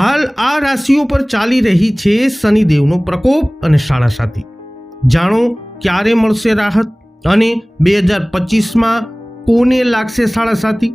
હાલ આ રાશિઓ પર ચાલી રહી છે શનિદેવનો પ્રકોપ અને શાળા સાતી જાણો ક્યારે મળશે રાહત અને બે હજાર પચીસમાં કોને લાગશે સાડા સાતી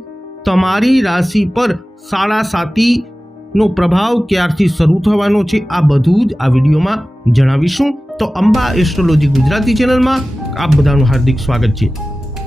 તમારી રાશિ પર શાળા સાતીનો પ્રભાવ ક્યારથી શરૂ થવાનો છે આ બધું જ આ વિડીયોમાં જણાવીશું. તો અંબા એસ્ટ્રોલોજી ગુજરાતી ચેનલમાં આપ બધાનું હાર્દિક સ્વાગત છે.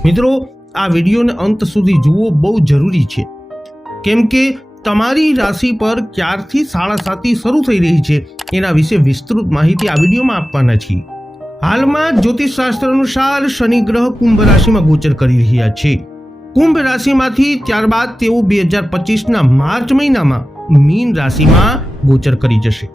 મિત્રો, આ વિડીયોને અંત સુધી જુઓ, બહુ જરૂરી છે. કેમ કે તમારી રાશિ પર ક્યારથી સાડા સાતી શરૂ થઈ રહી છે એના વિશે વિસ્તૃત માહિતી આ વિડીયોમાં આપવાના છીએ. હાલમાં જ્યોતિષ શાસ્ત્ર અનુસાર શનિ ગ્રહ કુંભ રાશિમાં ગોચર કરી રહ્યા છે. કુંભ રાશિમાંથી ત્યારબાદ તેઓ બે હજાર પચીસના માર્ચ મહિનામાં મીન રાશિમાં ગોચર કરી જશે.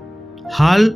હાલ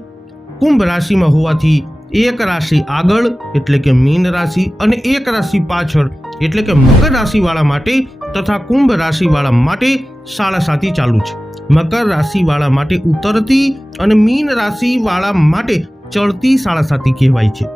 કુંભ રાશિમાં હોવાથી એક રાશિ આગળ એટલે કે મીન રાશિ અને એક રાશિ પાછળ એટલે કે મકર રાશિવાળા માટે તથા કુંભ રાશિવાળા માટે સાડા સાતી ચાલુ છે. મકર રાશિવાળા માટે ઉતરતી અને મીન રાશિવાળા માટે ચડતી સાડા સાતી કહેવાય છે.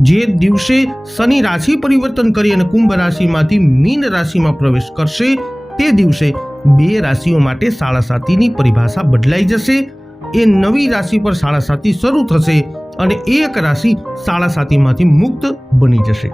જે દિવસે શનિ રાશિ પરિવર્તન કરી અને કુંભ રાશિમાંથી મીન રાશિમાં પ્રવેશ કરશે, તે દિવસે બે રાશિઓ માટે સાડા સાતીની પરિભાષા બદલાઈ જશે. એ નવી રાશિ પર સાડા સાતી શરૂ થશે અને એક રાશિ સાડા સાતીમાંથી મુક્ત બની જશે.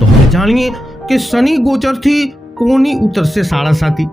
તો હવે જાણીએ કે શનિ ગોચરથી કોની ઉતરશે સાડા સાતી?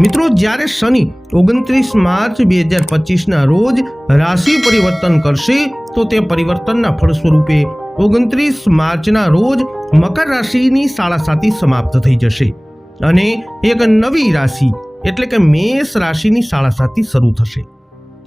મિત્રો, જ્યારે શનિ ઓગણત્રીસ માર્ચ બે હજાર પચીસના રોજ રાશિ પરિવર્તન કરશે, તો તે પરિવર્તનના ફળ સ્વરૂપે ઓગણત્રીસ માર્ચના રોજ મકર રાશિની સાડા સાતી સમાપ્ત થઈ જશે. અને એક નવી રાશિ, એટલે કે મેષ રાશિની સાડા સાતી શરૂ થશે.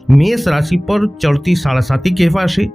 મેષ રાશિ પર ચડતી સાડા સાતી કહેવાશે.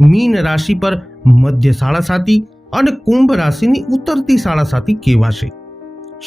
મીન રાશિ પર મધ્ય સાડા સાતી અને કુંભ રાશિની ઉતરતી સાડા સાતી કહેવાશે.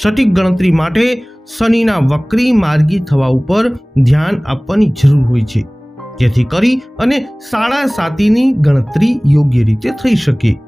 સટીક ગણતરી માટે શનિના વક્રી માર્ગી થવા ઉપર ધ્યાન આપવાની જરૂર હોય છે. જેથી કરી અને સાડા સાતીની ગણતરી યોગ્ય રીતે થઈ શકે.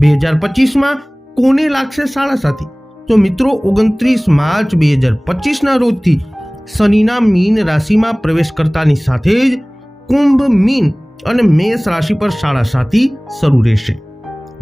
બે હજાર પચીસમાં કોને લાગશે સાડા સાતી? તો મિત્રો, ઓગણત્રીસ માર્ચ બે હજાર પચીસના રોજથી શનિના મીન રાશિમાં પ્રવેશ કરતાની સાથે જ કુંભ મીન અને મેષ રાશિ પર સાડા સાતી શરૂ રહેશે.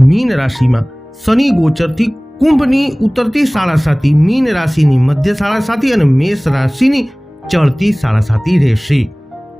મીન રાશિમાં શનિ ગોચરથી કુંભની ઉતરતી સાડા સાતી મીન રાશિની મધ્ય સાડા સાતી અને મેષ રાશિની ચડતી સાડા સાતી રહેશે.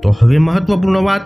તો હવે મહત્વપૂર્ણ વાત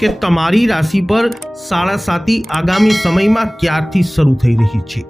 કે તમારી રાશિ પર સાડા સાતી આગામી સમયમાં ક્યારથી શરૂ થઈ રહી છે?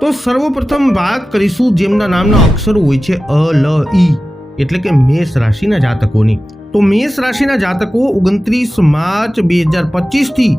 તો સર્વપ્રથમ વાત કરીશું જેમના નામના અક્ષરો હોય છે અ, લ, ઈ. એટલે કે મેષ રાશિના જાતકોની. તો મેષ રાશિના જાતકો ઓગણત્રીસ માર્ચ બે હજાર પચીસથી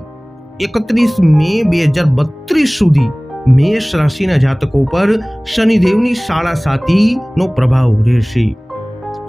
એકત્રીસ મે બે હજાર બત્રીસ સુધી મેષ રાશિના જાતકો પર શનિદેવની સાડા સાતીનો પ્રભાવ રહેશે.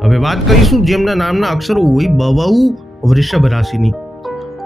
હવે વાત કરીશું જેમના નામના અક્ષરો હોય બવઉ વૃષભ રાશિની.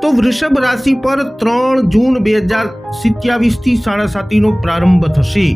તો વૃષભ રાશિ પર ત્રણ જૂન બે હજાર સિત્યાવીસથી શાળા સાતીનો પ્રારંભ થશે.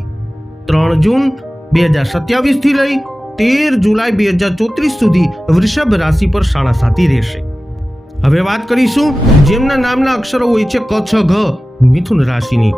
ત્રણ જૂન બે હજાર સત્યાવીસથી લઈ તેર જુલાઈ બે હજાર ચોત્રીસ સુધી વૃષભ રાશિ પર સાડા સાતી રહેશે. હવે વાત કરીશું જેમના નામના અક્ષરો હોય છે ક, છ, ઘ, મિથુન રાશિની.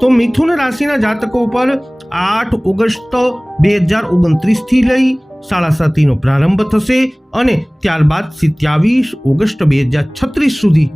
તો મિથુન રાશિના જાતકો પર આઠ ઓગસ્ટ બે હજાર ઓગણત્રીસથી લઈ સાડા સાતીનો પ્રારંભ થશે અને ત્યારબાદ સિત્યાવીસ ઓગસ્ટ બે હજાર છત્રીસ સુધી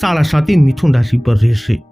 સાડા સાતી મિથુન રાશિ પર રહેશે.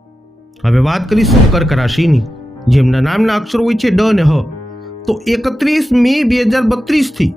હવે વાત કરીશું કર્ક રાશિની. જેમના નામના અક્ષરો હોય છે ડ ને હ. તો એકત્રીસ મે બે હજાર બત્રીસથી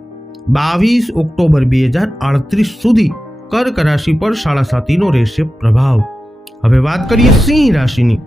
બાવીસ ઓક્ટોબર બે હજાર આડત્રીસ સુધી કર્ક રાશિ પર સાડા સાતીનો રહેશે પ્રભાવ. હવે વાત કરીએ સિંહ રાશિની.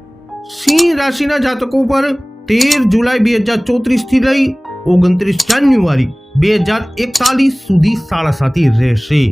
સિંહ રાશિના જાતકો પર તેર જુલાઈ બે હજાર ચોત્રીસથી લઈ ઓગણત્રીસ જાન્યુઆરી બે હજાર એકતાલીસ સુધી સાડા સાતી રહેશે.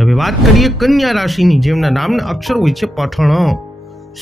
હવે વાત કરીએ કન્યા રાશિની, જેમના નામના અક્ષર હોય છે પઠણ.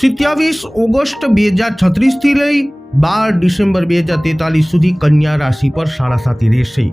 સિત્યાવીસ ઓગસ્ટ બે હજાર છત્રીસથી લઈ બાર ડિસેમ્બર બે હજાર તેતાલીસ સુધી કન્યા રાશિ પર સાડા સાતી રહેશે.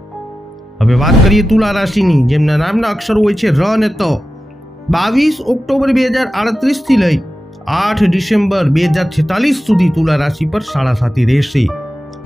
હવે વાત કરીએ તુલા રાશિની, જેમના નામના અક્ષરો હોય છે ર અને ત. બાવીસ ઓક્ટોબર બે હજાર આડત્રીસથી લઈ આઠ ડિસેમ્બર બે હજાર છેતાલીસ સુધી તુલા રાશિ પર સાડા સાતી રહેશે.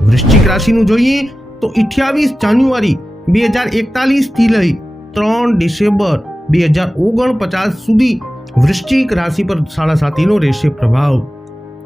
વૃશ્ચિક રાશિનું જોઈએ તો અઠ્યાવીસ જાન્યુઆરી બે હજાર એકતાલીસથી લઈ ત્રણ ડિસેમ્બર બે હજાર ઓગણપચાસ સુધી વૃશ્ચિક રાશિ પર સાડા સાતીનો રહેશે પ્રભાવ.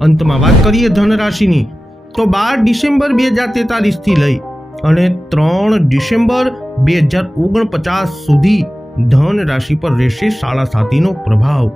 અંતમાં વાત કરીએ ધન રાશિની તો બાર ડિસેમ્બર બે હજાર તેતાલીસથી લઈ અને ત્રણ ડિસેમ્બર બે હજાર ઓગણપચાસ સુધી ધન રાશિ પર રહેશે સાડા સાતીનો પ્રભાવ.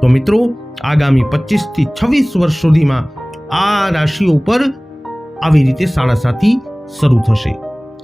તો મિત્રો, આગામી પચીસથી છવ્વીસ વર્ષ સુધીમાં આ રાશિઓ પર આવી રીતે સાડા સાતી શરૂ થશે.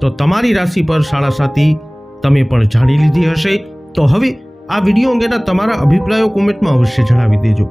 તો તમારી રાશિ પર સાડા સાતી તમે પણ જાણી લીધી હશે. તો હવે આ વીડિયો અંગેના તમારા અભિપ્રાયો કોમેન્ટમાં અવશ્ય જણાવી દેજો.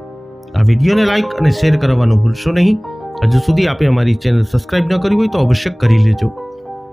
આ વિડીયોને લાઇક અને શેર કરવાનું ભૂલશો નહીં. હજુ સુધી આપે અમારી ચેનલ સબસ્ક્રાઈબ ન કરી હોય તો અવશ્ય કરી લેજો.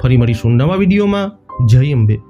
ફરી મળીશું નવા વિડીયોમાં. જય અંબે.